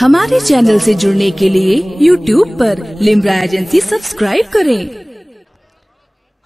हमारे चैनल से जुड़ने के लिए YouTube पर लिम्रा एजेंसी सब्सक्राइब करें।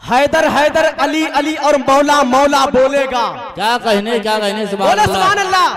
हैदर हैदर अली अली और मौला मौला बोलेगा। क्या कहने क्या कहने बोले अल्लाह अल्लाह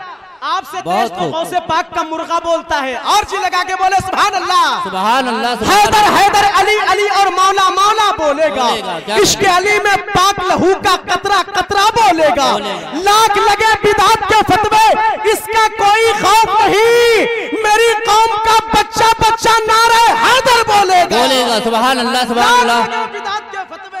आपसे बहुत तेज तो। गौसे पाक का मुर्गा बोलता है। और जी लगा के बोले सुबह अल्लाह सुभान अल्लाह हैदर हैदर अली अली और मौला मौला बोलेगा। इश्क अली में पाक लहू का कतरा कतरा बोलेगा। बोलेगा। लाख लगे बिदात के फतवे इसका कोई खौफ नहीं। मेरी कौम का बच्चा बच्चा नारे हैदर बोलेगा। बोलेगा सुभान अल्लाह लाख अल्लाह बिदात के फतवे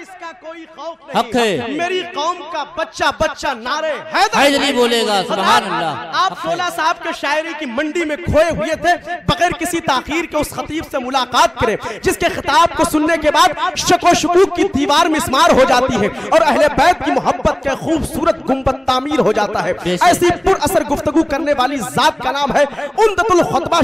इसका कोई खौफ हक है। मेरी कौम का बच्चा बच्चा नारे हैदर बोलेगा। सुभान अल्लाह आप सोलह साहब के शायरी की मंडी में खोए हुए थे बगैर किसी ताखीर के उस खतीब से मुलाकात करें जिसके खिताब को सुनने के बाद शको शकूक की दीवार मिसमार हो जाती है और अहले बैत की मोहब्बत के खूबसूरत गुंबद तामीर हो जाता है। ऐसी पुर असर गुफ्तगू करने वाली जात का नाम है उनदतुल खुतबा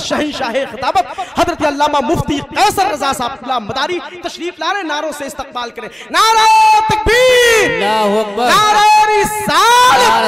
शहनशाह खिताबत। हज़रत अल्लामा मुफ्ती कैसर रजा साहब मदारी तशरीफ़ ला रहे नारों से इस्तकबाल करें। नारा तकबीर। अल्लाहु अकबर। नारे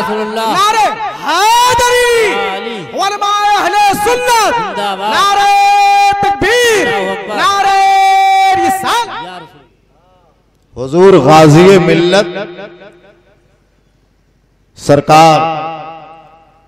रसूलुल्लाह। नारे हैदरी। सुन्नत। जिंदाबाद। नारे तकबीर। नारे रसूल। हुजूर गाजी मिल्लत। सरकार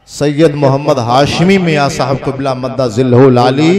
सैयद मोहम्मद हाशमी मियाँ साहब कबिला मद्दा जिल्हुल आली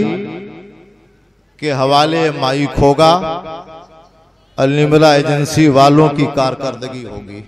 के हवाले माइक होगा। अलनिमला एजेंसी वालों की कारकर्दगी होगी।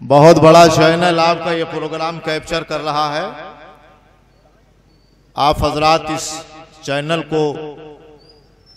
बहुत बड़ा चैनल आपका ये प्रोग्राम कैप्चर कर रहा है। आप हजरात इस चैनल को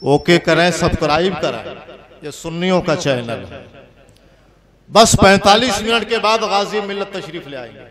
ओके करें, सब्सक्राइब करें। ये सुन्नियों का चैनल है। बस 45 मिनट के बाद गाजी मिल्लत तशरीफ़ ले आएँगे।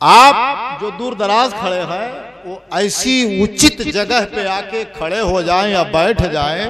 आप जो दूर दराज खड़े हैं वो ऐसी उचित जगह पे आके खड़े हो जाएँ या बैठ जाएँ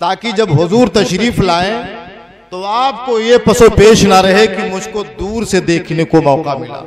ताकि जब हुजूर तशरीफ़ लाएँ तो आपको ये पसो पेश ना रहे कि मुझको दूर से देखने को मौका मिला।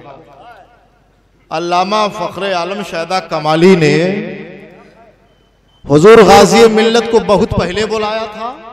अल्लामा फखरे आलम शायदा कमाली ने हुजूर गाजी मिल्लत को बहुत पहले बुलाया था।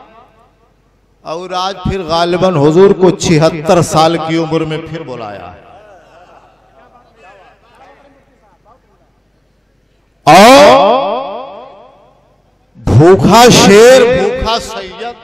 और आज फिर गालिबन हुजूर को छिहत्तर साल की उम्र में फिर बुलाया। और भूखा शेर, भूखा सैयद,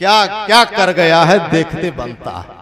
क्या क्या कर गया है देखते बनता। है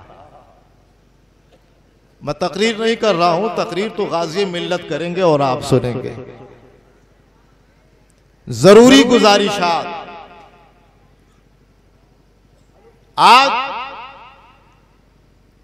मैं तकरीर नहीं कर रहा हूँ, तकरीर तो गाजी मिल्लत करेंगे और आप सुनेंगे। ज़रूरी गुजारिशात आज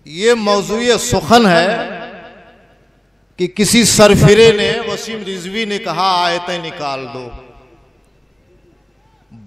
ये मौजूद सुखन है कि किसी सरफिरे ने, वसीम रिजवी ने कहा, आयतें निकाल दो।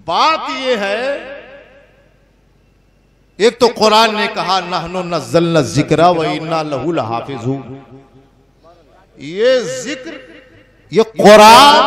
बात यह है, एक तो कुरान ने कहा, नहनो नजल जिक्रा व इन्ना लहू हाफिजू ये ज़िक्र, ये कुरान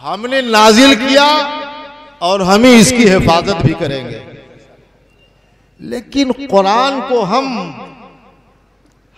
हमने नाजिल किया और हम ही इसकी हिफाजत भी करेंगे। लेकिन कुरान को हम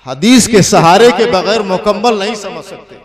हदीस के सहारे के बगैर मुकम्मल नहीं समझ सकते।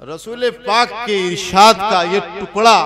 रसूल पाक के इर्शाद का ये टुकड़ा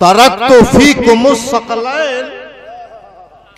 तरक तो फ़ी कुमुसकलैन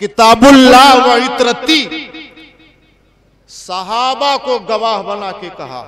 किताबुल्लाह व इतरती, सहाबा को गवाह बना के कहा,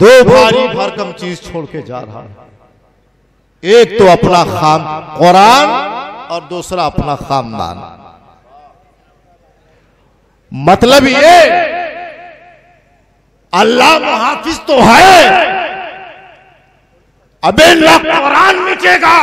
दो भारी भरकम चीज़ छोड़ के जा रहा है। एक तो अपना खाम, कुरान और दूसरा अपना खानदान। मतलब ये अल्लाह मुहाफिज तो है। अबे न कुरान मिटेगा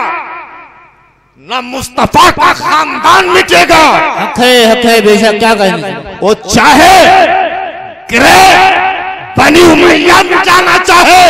न मुस्तफ़ा का खानदान मिटेगा। हक है हक है बेशक क्या कहने वो चाहे ग्रे बनी उमैया मिटाना चाहे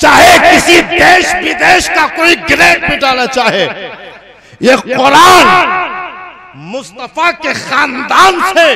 चाहे किसी देश विदेश का कोई ग्रेट मिटाना चाहे ये कुरान मुस्तफ़ा के खानदान से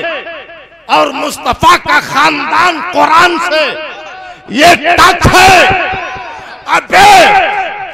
और मुस्तफ़ा का खानदान कुरान से ये टच है। अबे,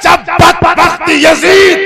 जब बदबख्त यजीद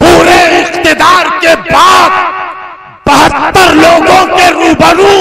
पूरे इख्तिदार के बाद बहत्तर लोगों के रूबरू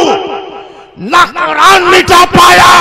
न कुरान मिटा पाया,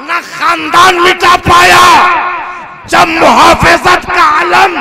न खानदान मिटा पाया, जब मुहाफिजत का आलम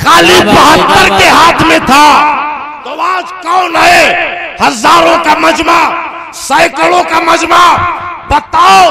खाली बहत्तर के हाथ में था। तो आज कौन है? हज़ारों का मजमा सैकड़ों का मजमा। बताओ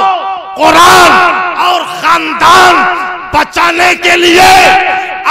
कुरान और खानदान बचाने के लिए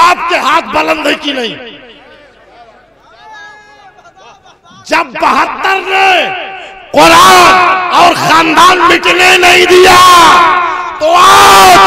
आपके हाथ बुलंद है कि नहीं? जब बहत्तर ने कुरान और खानदान मिटने नहीं दिया तो आज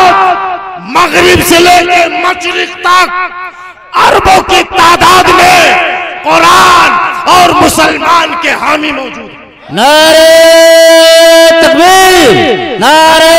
मगरिब से लेकर मशरिक तक अरबों की तादाद में कुरान और मुसलमान के हामी मौजूद नारे तकबीर नारे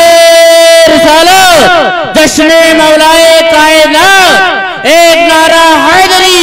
रिसालत जश्न मौलाए कायनात एक नारा हैदरी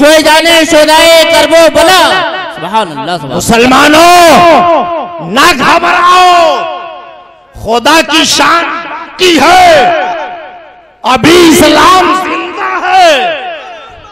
फैजाने शोदाए करबो बला। सुभान अल्लाह सुभान मुसलमानों ना घबराओ। खुदा की शान की है। अभी इस्लाम ज़िंदा है।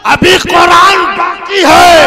अभी कुरान बाकी है।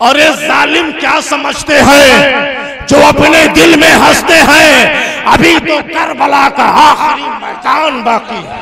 और ये जालिम क्या समझते हैं? जो अपने दिल में हँसते हैं। अभी तो करबला का आखिरी मैदान बाकी है।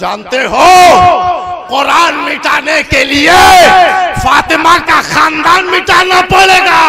जानते हो? कुरान मिटाने के लिए फातिमा का खानदान मिटाना पड़ेगा।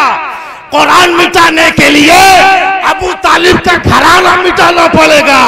कुरान मिटाने के लिए अबू तालिब का घराना मिटाना पड़ेगा।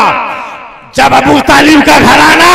जब अबू तालिब का घराना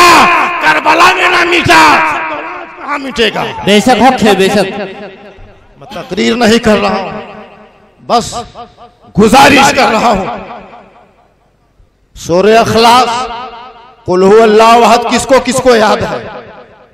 करबला में ना मिटा आज कहाँ मिटेगा बेशक हक है बेशक। मैं तकरीर नहीं कर रहा हूँ। बस गुजारिश कर रहा हूँ। सूर्य अखलास कुल अल्लाह वहद किसको किसको याद है?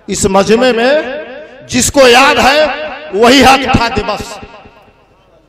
इस मजमे में जिसको याद है वही हाथ उठा दे बस।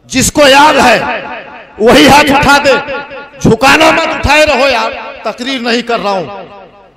जिसको याद है वही हाथ उठा दे। झुकाना मत उठाए रहो यार। तकरीर नहीं कर रहा हूँ।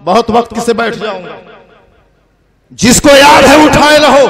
बहुत वक्त से बैठ जाऊँगा? जिसको याद है, उठाए रहो।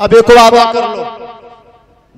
अब एक वादा कर लो।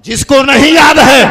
जिसको नहीं याद है,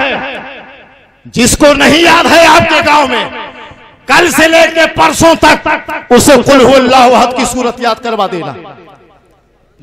जिसको नहीं याद है आपके गाँव में, कल से लेकर परसों तक, उसे कुल अहद की सूरत याद करवा देना।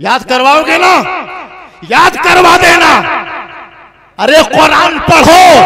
याद करवाओगे ना? याद करवा देना। अरे, कुरान पढ़ो,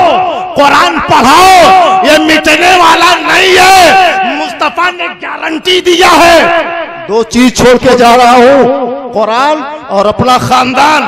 कुरान पढ़ाओ। ये मिटने वाला नहीं है। मुस्तफ़ा ने गारंटी दिया है। दो चीज़ छोड़ के जा रहा हूँ कुरान और अपना खानदान।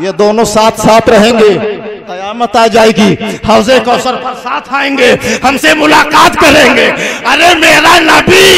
ये दोनों साथ साथ रहेंगे। कयामत आ जाएगी। हौजे कौसर पर साथ आएँगे। हमसे मुलाकात करेंगे। अरे मेरा नबी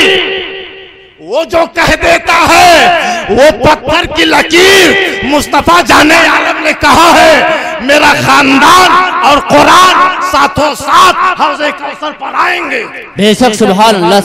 वो जो कह देता है वो पत्थर की लकीर मुस्तफ़ा जाने आलम ने कहा है। मेरा खानदान और कुरान साथों साथ हौजे कौसर पर आएँगे। बेशक सुबह अल्लाह।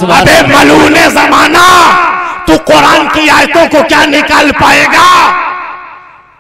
मलूने जमाना तू कुरान की आयतों को क्या निकाल पाएगा?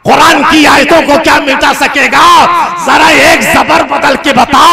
कुरान की आयतों को क्या मिटा सकेगा? जरा एक जबर बदल के बता,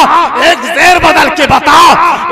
एक जेर बदल के बता,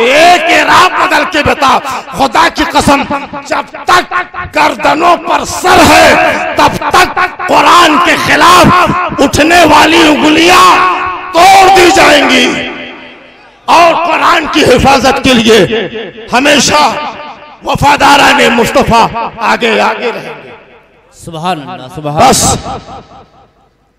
एक एराब बदल के बता। खुदा की कसम, जब तक गर्दनों पर सर है, तब तक कुरान के खिलाफ उठने वाली उंगलियाँ तोड़ दी जाएँगी। और कुरान की हिफाजत के लिए हमेशा वफादारा ने मुस्तफ़ा आगे आगे रहेंगे। सुभान अल्लाह सुभान बस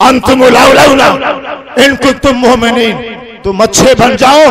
अंतुम इनको तुम मोमिनीन। तुम अच्छे बन जाओ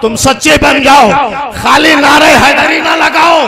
तुम सच्चे बन जाओ। खाली नारे हैदरी ना लगाओ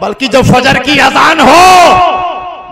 बल्कि जब फजर की अजान हो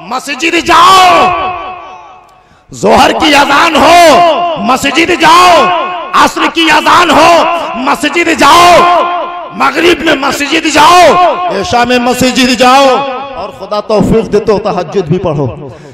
मस्जिद जाओ। जोहर की अजान हो मस्जिद जाओ। असर की अजान हो मस्जिद जाओ। मगरिब में मस्जिद जाओ। ऐशा में मस्जिद जाओ। और खुदा तौफीक दे तो तहज्जुद भी पढ़ो।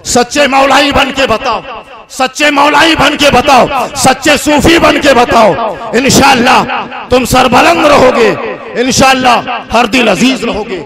सच्चे मौलाई बन के बताओ। सच्चे मौलाई बन के बताओ। सच्चे सूफी बन के बताओ। इनशाला तुम सरबलंद रहोगे। इनशाला हर दिल अज़ीज़ रहोगे।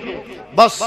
बस।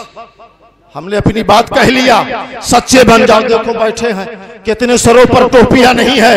हमने अपनी बात कह लिया। सच्चे बन जाओ, देखो बैठे हैं। कितने सरों पर टोपियाँ नहीं है।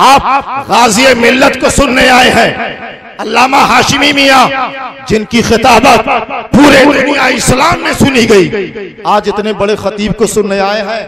आप गाजी मिल्लत को सुनने आए हैं। अल्लामा हाशिमी मियाँ, जिनकी खिताबत पूरे दुनिया इस्लाम में सुनी गई। आज इतने बड़े खतीब को सुनने आए हैं,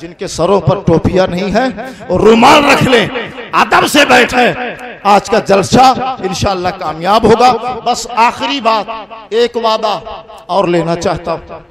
जिनके सरों पर टोपियाँ नहीं है और रुमाल रख लें, अदब से बैठे। आज का जलसा इंशाल्लाह कामयाब होगा। बस आखिरी बात, एक वादा और लेना चाहता हूँ।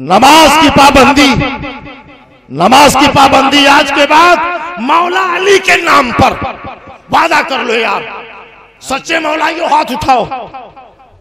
नमाज़ की पाबंदी। नमाज़ की पाबंदी आज के बाद मौला अली के नाम पर। वादा कर लो यार। सच्चे मौलाइयों, हाथ उठाओ।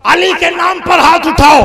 अली के नाम पर हाथ उठाओ।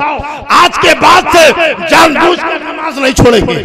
आज के बाद से जानबूझ कर नमाज़ नहीं छोड़ेंगे।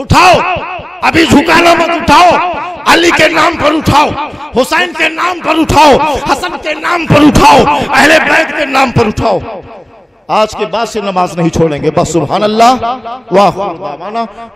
उठाओ। अभी झुकाना मत उठाओ। अली के नाम पर उठाओ। हुसैन के नाम पर उठाओ। हसन के नाम पर उठाओ। अहले बैत के नाम पर उठाओ। आज के बाद से नमाज़ नहीं छोड़ेंगे। बस सुबह अल्लाह वाह।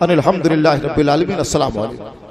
अनिल हम्दुलिल्लाह रब्बिल आलमीन। अस्सलाम वालेकुम